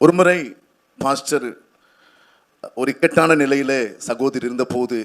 ஒரு முறை பாஸ்டர் ஒரு இக்கட்டான நிலையிலே சகோதரி இருந்தபோது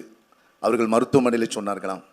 அவர்கள் மருத்துவமனையில் சொன்னார்களாம்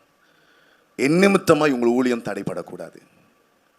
என் நிமித்தமாய் உங்கள் ஊழியம் தடைப்படக்கூடாது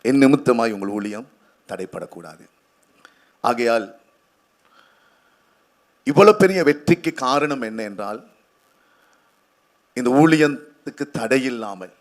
என் நிமித்தமாய் உங்கள் ஊழியம் தடைப்படக்கூடாது ஆகையால் இவ்வளவு பெரிய வெற்றிக்கு காரணம் என்ன என்றால் இந்த ஊழியத்துக்கு தடையில்லாமல்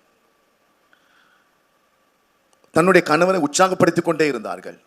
தன்னுடைய கணவனை உற்சாகப்படுத்திக் கொண்டே இருந்தார்கள்.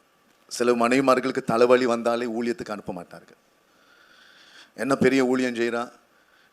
சில மனைவிமார்களுக்கு தலைவலி வந்தாலே ஊழியத்துக்கு அனுப்ப மாட்டார்கள். என்ன பெரிய ஊழியம் செய்கிறான்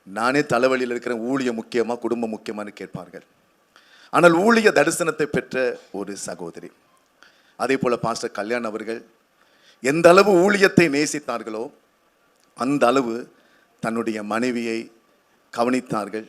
நானே தலைவலியில் இருக்கிற ஊழியம் முக்கியமாக குடும்பம் முக்கியமானு கேட்பார்கள். ஆனால் ஊழிய தரிசனத்தை பெற்ற ஒரு சகோதரி. அதே போல் பாஸ்டர் கல்யாண் அவர்கள் எந்த அளவு ஊழியத்தை நேசித்தார்களோ அந்த அளவு தன்னுடைய மனைவியை கவனித்தார்கள்.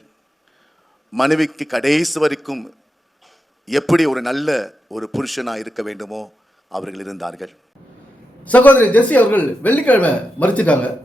மனைவிக்கு கடைசி வரைக்கும் எப்படி ஒரு நல்ல ஒரு புருஷனாக இருக்க வேண்டுமோ அவர்கள் இருந்தார்கள். சகோதரி ஜெஸ்ஸி அவர்கள் வெள்ளிக்கிழமை மறிச்சிட்டாங்க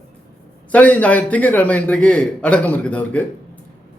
சனி ஞாயிறு திங்கக்கிழமை இன்றைக்கு அடக்கம் இருக்குது அவருக்கு.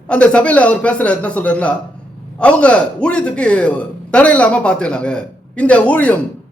அந்த சபையில் அவர் பேசுகிற என்ன சொல்கிறாருன்னா அவங்க ஊழியத்துக்கு தடை இல்லாமல் பார்த்துக்கிறாங்க. இந்த ஊழியம்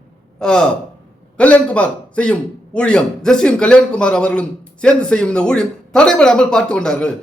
கல்யாண்குமார் செய்யும் ஊழியம் ஜெஸ்ஸியும் கல்யாண்குமார் அவர்களும் சேர்ந்து செய்யும் இந்த ஊழியம் தடைபடாமல் பார்த்து கொண்டார்கள்.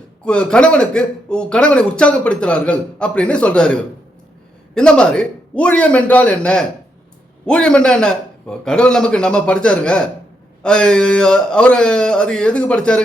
கணவனுக்கு உ- கணவனை உற்சாகப்படுத்துகிறார்கள் அப்படின்னு சொல்கிறார்கள் இவர். இந்த மாதிரி ஊழியம் என்றால் என்ன? ஊழியம் என்ன என்ன? இப்போ கடவுள் நமக்கு நம்ம படிச்சாருங்க. அவர் அது எதுக்கு படித்தார்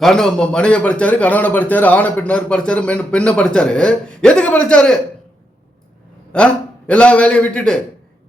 கணவன் மனைவியை படித்தார் கணவனை படித்தார் ஆணை பெண்ணார் படித்தார் பெண் பெண்ணை படித்தார் எதுக்கு படித்தார் ஆ? எல்லா வேலையும் விட்டுட்டு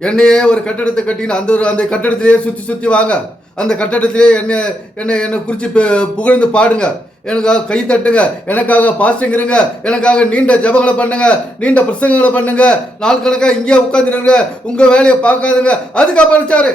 என்னையே ஒரு கட்டடத்தை கட்டின்னு அந்த ஒரு அந்த கட்டடத்திலேயே சுற்றி சுற்றி வாங்க. அந்த கட்டடத்திலே என்னை என்னை என்னை குறித்து புகழ்ந்து பாடுங்க. எனக்காக கை தட்டுங்க. எனக்காக பாஸ்டிங் எனக்காக நீண்ட ஜெபங்களை பண்ணுங்க. நீண்ட பிரசங்களை பண்ணுங்க. நாள் கணக்காக இங்கேயே உட்காந்துருங்க உங்கள் வேலையை பார்க்காதுங்க. அதுக்காக படித்தாரு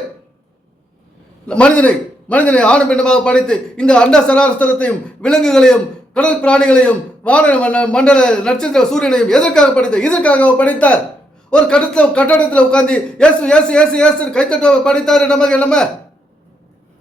மனிதனை மனிதனை ஆணும் பெண்ணமாக படைத்து இந்த அண்ட சராசரத்தையும் விலங்குகளையும் கடல் பிராணிகளையும் வான மண்ட- மண்டல நட்சத்திர சூரியனையும் எதற்காக படைத்தார் இதற்காக படைத்தார்? ஒரு கட்டத்தில் கட்டடத்தில் உட்காந்து ஏசு ஏசு ஏசு ஏசு கைத்தட்ட படைத்தார். நமக்கு நம்ம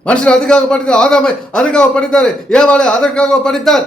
மனுஷன் அதுக்காக படித்தார் ஆதாமை அதுக்காக படித்தார் ஏவாளை அதற்காக படித்தார்.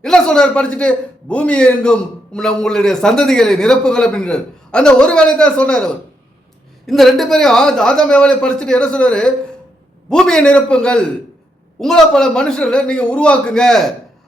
என்ன சொல்றாரு படிச்சுட்டு? பூமி எங்கும் உங்களுடைய சந்ததிகளை நிரப்புகள் அப்படின்றார். அந்த ஒரு வேலையை தான் சொன்னார் அவர். இந்த ரெண்டு பேரையும் ஆ- ஆதாம் ஏவாளை படிச்சுட்டு என்ன சொல்றாரு? பூமியை நிரப்புங்கள். உங்களை பல மனுஷர்களை நீங்கள் உருவாக்குங்க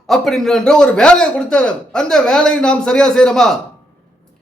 அப்படின்ற ஒரு வேலையை கொடுத்தாரு அந்த வேலையை நாம் சரியாக செய்கிறோமா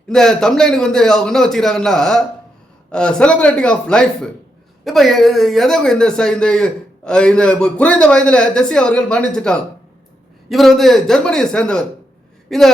இந்த தமிழ்லைனுக்கு வந்து அவங்க என்ன வச்சுக்கிறாங்கன்னா செலிப்ரேட்டிங் ஆஃப் லைஃப் இப்போ எதை இந்த இந்த இந்த குறைந்த வயதில் ஜெஸ்ஸி அவர்கள் மரணிச்சிட்டாங்க இவர் வந்து ஜெர்மனியை சேர்ந்தவர். இந்த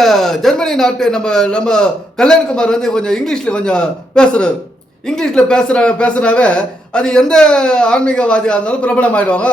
ஜெர்மனி நாட்டு நம்ம நம்ம கல்யாண்குமார் வந்து கொஞ்சம் இங்கிலீஷில் கொஞ்சம் பேசுகிறார் இங்கிலீஷில் பேசுகிற பேசுனாவே அது எந்த ஆன்மீகவாதியாக இருந்தாலும் பிரபலம் ஆகிடுவாங்க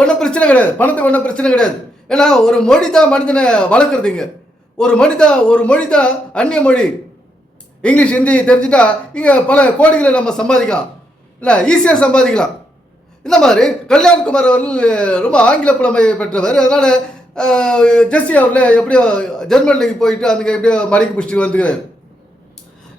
ஒன்றும் பிரச்சனை கிடையாது. பணத்துக்கு ஒன்றும் பிரச்சனை கிடையாது. ஏன்னா ஒரு மொழி தான் மனிதனை வளர்க்குறதுங்க. ஒரு மொழி தான் ஒரு மொழி தான் அந்நிய மொழி. இங்கிலீஷ் ஹிந்தி தெரிஞ்சுட்டா இங்கே பல கோடிகளை நம்ம சம்பாதிக்கலாம். இல்லை ஈஸியாக சம்பாதிக்கலாம். இந்த மாதிரி கல்யாண்குமார் அவர்கள் ரொம்ப ஆங்கில புலமை பெற்றவர். அதனால் ஜெஸ்ஸி அவர்கள் எப்படியோ ஜெர்மனிக்கு போயிட்டு அங்கே எப்படியோ மடிக்கு பிடிச்சிட்டு வந்துக்கிறார்.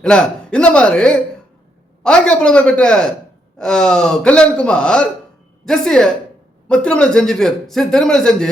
இல்லை இந்த மாதிரி ஆங்கில புலமை பெற்ற கல்யாண்குமார் ஜெஸ்ஸியை திருமணம் செஞ்சுட்டார். சரி திருமணம் செஞ்சு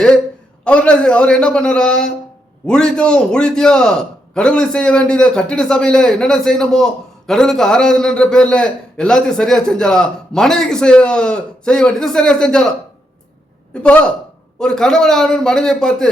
அவர் அவர் என்ன பண்ணாரா உழித்தும் உழித்தியும் கடவுளுக்கு செய்ய வேண்டியது கட்டிட சபையில் என்னென்ன செய்யணுமோ கடவுளுக்கு ஆராதனைன்ற பேரில் எல்லாத்தையும் சரியாக செஞ்சாராம் மனைவிக்கு செய்ய செய்ய வேண்டியது சரியாக செஞ்சாராம் இப்போ ஒரு கணவனான மனைவியை பார்த்து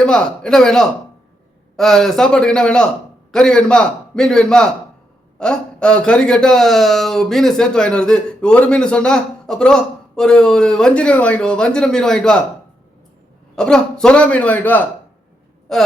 ஏமா ஏய், என்ன வேணும்? சாப்பாட்டுக்கு என்ன வேணும்? கறி வேணுமா? மீன் வேணுமா? கறி கேட்டால் மீன் சேர்த்து வாங்கிட்டு வருது. ஒரு மீன் சொன்னால் அப்புறம் ஒரு ஒரு வஞ்சிரம் வாங்கிட்டு வா வஞ்சிரம் மீன் வாங்கிட்டு வா. அப்புறம் சொரா மீன் வாங்கிட்டு வா.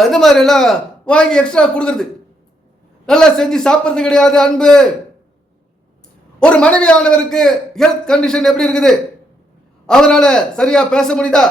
இந்த மாதிரி எல்லாம் வாங்கி எக்ஸ்ட்ரா கொடுக்குறது. நல்லா செஞ்சு சாப்பிட்றது கிடையாது அன்பு. ஒரு மனைவியானவருக்கு ஹெல்த் கண்டிஷன் எப்படி இருக்குது? அவரால் சரியாக பேச முடியுதா?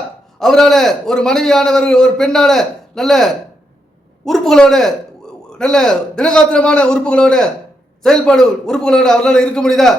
அவரால் ஒரு மனைவியானவர் ஒரு பெண்ணால் நல்ல உறுப்புகளோட நல்ல திடகாத்திரமான உறுப்புகளோட செயல்பாடு உறுப்புகளோட அவரால் இருக்க முடியுதா?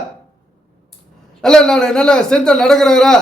நல்ல நல்ல சென்டர் நடக்கிறாரா?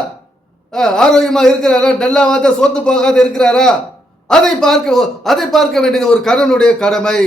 ஆரோக்கியமாக இருக்கிறாரா? டல்லாவாத சோர்ந்து போகாத இருக்கிறாரா? அதை பார்க்க அதை பார்க்க வேண்டியது ஒரு கணவனுடைய கடமை.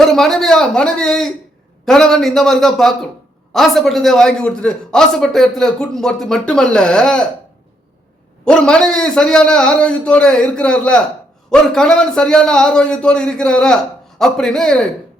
ஒரு மனைவியா மனைவியை கணவன் இந்த மாதிரி தான் பார்க்கணும். ஆசைப்பட்டதை வாங்கி கொடுத்துட்டு ஆசைப்பட்ட இடத்துல கூட்டின்னு போகிறது மட்டுமல்ல ஒரு மனைவி சரியான ஆரோக்கியத்தோடு இருக்கிறார்ல ஒரு கணவன் சரியான ஆரோக்கியத்தோடு இருக்கிறாரா அப்படின்னு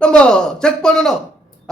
நம்ம செக் பண்ணணும்.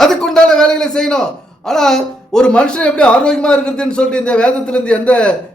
அதுக்குண்டான வேலைகளை செய்யணும். ஆனால் ஒரு மனுஷன் எப்படி ஆரோக்கியமாக இருக்கிறதுன்னு சொல்லிட்டு இந்த வேதத்திலேருந்து எந்த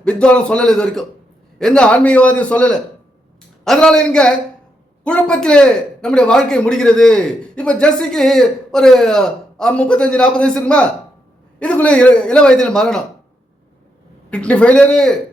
வித்வானம் சொல்லலை இது வரைக்கும். எந்த ஆன்மீகவாதியும் சொல்லலை. அதனால் இங்கே குழப்பத்திலே நம்முடைய வாழ்க்கை முடிகிறது. இப்போ ஜெஸ்ஸிக்கு ஒரு முப்பத்தஞ்சு நாற்பது வயசு இருக்குமா? இதுக்குள்ளே இள- இள வயதில் மரணம். கிட்னி ஃபெயிலியரு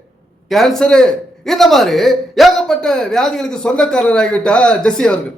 கேன்சரு இந்த மாதிரி ஏகப்பட்ட வியாதிகளுக்கு சொந்தக்காரராகிவிட்டார் ஜெஸ்ஸி அவர்கள்.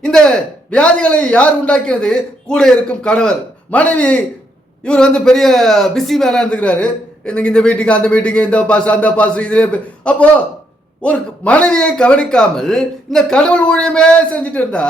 இந்த வியாதிகளை யார் உண்டாக்கியது? கூட இருக்கும் கணவர். மனைவி இவர் வந்து பெரிய பிஸி மேனாக இருந்துக்கிறாரு. இந்த மீட்டிங் அந்த மீட்டிங் இந்த பாஸ் அந்த பாஸ் இதுலேயே அப்போது ஒரு மனைவியை கவனிக்காமல் இந்த கடவுள் ஊழியமே செஞ்சுட்டு இருந்தா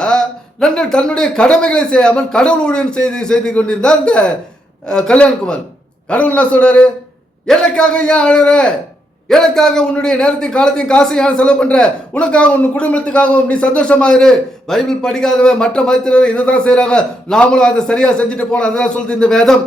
நன்று தன்னுடைய கடமைகளை செய்யாமல் கடவுள் ஊழியம் செய்து செய்து கொண்டிருந்தார் இந்த கல்யாண்குமார். கடவுள் என்ன சொல்றாரு? எனக்காக ஏன் அழகிற? எனக்காக உன்னுடைய நேரத்தையும் காலத்தையும் காசையும் ஏன் செலவு பண்ற? உனக்காக உன் குடும்பத்துக்காகவும் நீ சந்தோஷமாயிரு பைபிள் படிக்காதவன் மற்ற மதத்தினர் இதை தான் செய்கிறாங்க நாமளும் அதை சரியா செஞ்சுட்டு போனோம் அதெல்லாம் சொல்லுது இந்த வேதம்.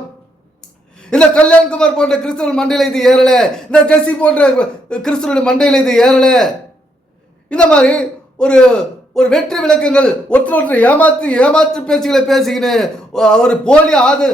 இந்த கல்யாண்குமார் போன்ற கிறிஸ்தவ மண்டையில் இது ஏறல. இந்த ஜெசி போன்ற கிறிஸ்தவ மண்டையில் இது ஏறல. இந்த மாதிரி ஒரு ஒரு வெற்றி விளக்கங்கள் ஒருத்தர் ஒருத்தர் ஏமாத்து ஏமாற்று பேச்சுகளை பேசிக்கின்னு ஒரு போலி ஆது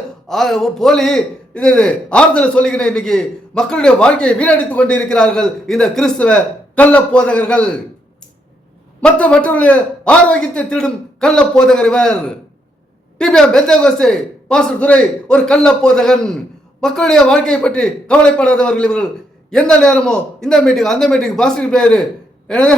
போலி இது ஆறுதலை சொல்லிக்கின்னு இன்னைக்கு மக்களுடைய வாழ்க்கையை வீணடித்துக் கொண்டு இருக்கிறார்கள் இந்த கிறிஸ்தவ கள்ள போதகர்கள் மற்ற மற்றவர்களுடைய ஆரோக்கியத்தை திருடும் கள்ள போதகர் இவர் டிபிஎம் பெந்தகோஸ்தே பாஸ்டர் துரை ஒரு கள்ள போதகன் மக்களுடைய வாழ்க்கையை பற்றி கவலைப்படாதவர்கள் இவர்கள். எந்த நேரமோ இந்த மீட்டிங் அந்த மீட்டிங் பாசிட்டிவ் பிளேயரு என்னது?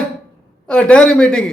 டேரி மீட்டிங்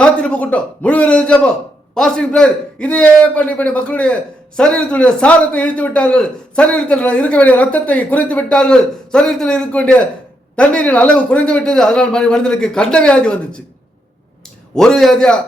காத்திருப்பு கூட்டம் முழுவதும் ஜபம் பாஸ்டிங் பிளேயர் இதையே பண்ணி பண்ணி மக்களுடைய சரீரத்துடைய சாரத்தை இழுத்து விட்டார்கள். சரீரத்தில் இருக்க வேண்டிய ரத்தத்தை குறைத்து விட்டார்கள். சரீரத்தில் இருக்க வேண்டிய தண்ணீரின் அளவு குறைந்து விட்டது. அதனால் மனிதனுக்கு கண்ட வியாதி வந்துச்சு. ஒரு வியாதியாக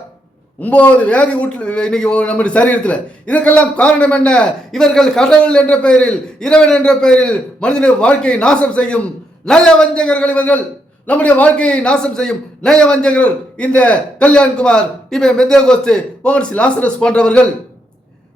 ஒம்பது வியாதி வீட்டில் இன்னைக்கு நம்முடைய சரீரத்தில். இதற்கெல்லாம் காரணம் என்ன? இவர்கள் கடவுள் என்ற பெயரில் இறைவன் என்ற பெயரில் மனிதனுடைய வாழ்க்கையை நாசம் செய்யும் நயவஞ்சகர்கள் இவர்கள். நம்முடைய வாழ்க்கையை நாசம் செய்யும் நயவஞ்சகர்கள் இந்த கல்யாண்குமார் டிபே மெந்தேகோஸ்து மோகன்சி லாசரஸ் போன்றவர்கள்.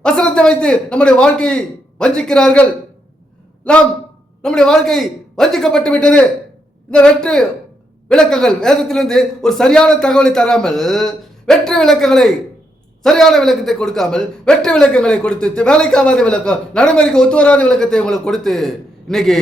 வசனத்தை வைத்து நம்முடைய வாழ்க்கையை வஞ்சிக்கிறார்கள். நாம் நம்முடைய வாழ்க்கை வஞ்சிக்கப்பட்டு விட்டது. இந்த வெற்று விளக்கங்கள் வேதத்திலிருந்து ஒரு சரியான தகவலை தராமல் வெற்றி விளக்கங்களை சரியான விளக்கத்தை கொடுக்காமல் வெற்றி விளக்கங்களை கொடுத்து வேலைக்காவாத விளக்கம் நடைமுறைக்கு ஒத்து வராத விளக்கத்தை உங்களுக்கு கொடுத்து இன்னைக்கு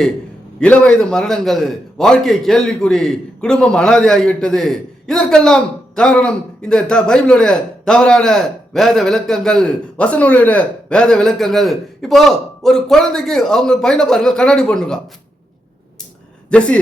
இளவயது மரணங்கள் வாழ்க்கை கேள்விக்குறி குடும்பம் அனாதையாகிவிட்டது. இதற்கெல்லாம் காரணம் இந்த த பைபிளுடைய தவறான வேத விளக்கங்கள் வசனங்களுடைய வேத விளக்கங்கள். இப்போ ஒரு குழந்தைக்கு அவங்க பையனை பாருங்க கண்ணாடி பண்ணுங்க ஜெஸ்ஸி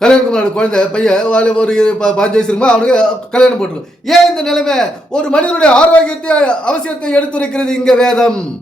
கல்யாணகுமாரோட குழந்தை பையன் வாழை ஒரு இரு- பாஞ்சு வயசு இருக்குமா அவனுக்கு கல்யாணம் போட்டுருக்கோம். ஏன் இந்த நிலைமை? ஒரு மனிதனுடைய ஆரோக்கியத்தை அவசியத்தை எடுத்துரைக்கிறது இங்கே வேதம்.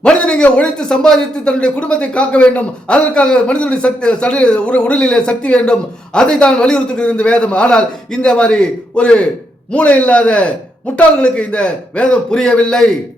மனிதன் இங்கே உழைத்து சம்பாதித்து தன்னுடைய குடும்பத்தை காக்க வேண்டும். அதற்காக மனிதனுடைய சக்தி சடல் உட- உடலிலே சக்தி வேண்டும். அதை தான் வலியுறுத்துகிறது இந்த வேதம். ஆனால் இந்த மாதிரி ஒரு மூளை இல்லாத முட்டாள்களுக்கு இந்த வேதம் புரியவில்லை.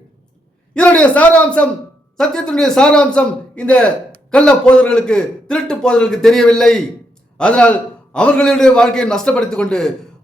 இதனுடைய சாராம்சம் சத்தியத்தினுடைய சாராம்சம் இந்த கள்ள போதர்களுக்கு திருட்டு போதர்களுக்கு தெரியவில்லை. அதனால் அவர்களுடைய வாழ்க்கையை நஷ்டப்படுத்திக் கொண்டு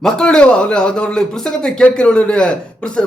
மக்களுடைய அவர்களுடைய புஸ்தகத்தை கேட்கிறவர்களுடைய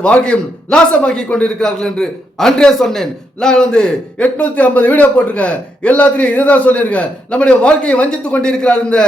வாழ்க்கையும் நாசமாக்கி கொண்டிருக்கிறார்கள் என்று அன்றே சொன்னேன். நான் வந்து எட்நூத்தி ஐம்பது வீடியோ போட்டிருக்கேன். எல்லாத்திலையும் இதை தான் சொல்லியிருக்கேன். நம்முடைய வாழ்க்கையை வஞ்சித்து கொண்டிருக்கிறார் இந்த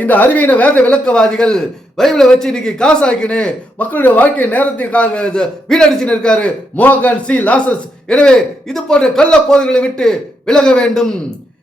இந்த அறிவியின வேத விளக்கவாதிகள். பைபிளை வச்சு இன்னைக்கு காசாக்கினு மக்களுடைய வாழ்க்கை நேரத்துக்காக இது வீணடிச்சுன்னு இருக்காரு. மோகன் சி. லாசஸ் எனவே இது போன்ற கள்ள போதைகளை விட்டு விலக வேண்டும்.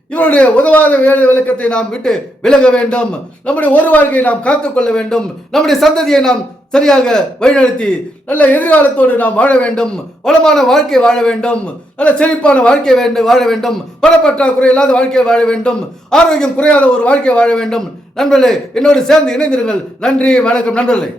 இவருடைய உதவாத வேலை விளக்கத்தை நாம் விட்டு விலக வேண்டும். நம்முடைய ஒரு வாழ்க்கையை நாம் காத்துக்கொள்ள வேண்டும். நம்முடைய சந்ததியை நாம் சரியாக வழிநடத்தி நல்ல எதிர்காலத்தோடு நாம் வாழ வேண்டும். வளமான வாழ்க்கை வாழ வேண்டும். நல்ல செழிப்பான வாழ்க்கை வேண்டும் வாழ வேண்டும். பணப்பற்றாக்குறை இல்லாத வாழ்க்கையை வாழ வேண்டும். ஆரோக்கியம் குறையாத ஒரு வாழ்க்கை வாழ வேண்டும். நண்பர்களே என்னோடு சேர்ந்து இணைந்திருங்கள். நன்றி வணக்கம் நண்பர்களே.